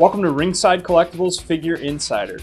Welcome to Ringside Collectibles Figure Insider.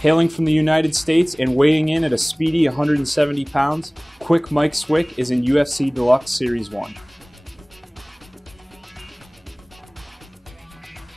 Hailing from the United States and weighing in at a speedy 170 pounds, Quick Mike Swick is in UFC Deluxe Series 1.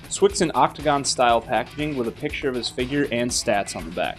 Swick's in octagon style packaging with a picture of his figure and stats on the back.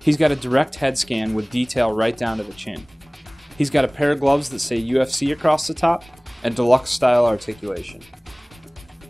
He's got a direct head scan with detail right down to the chin. He's got a pair of gloves that say UFC across the top and deluxe style articulation.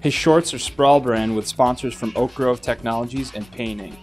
His shorts are Sprawl brand with sponsors from Oak Grove Technologies and Pain Inc.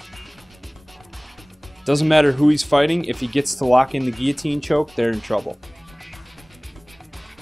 Doesn't matter who he's fighting, if he gets to lock in the guillotine choke, they're in trouble.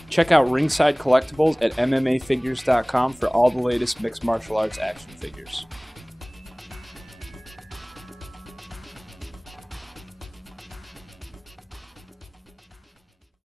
Check out Ringside Collectibles at MMAFigures.com for all the latest mixed martial arts action figures.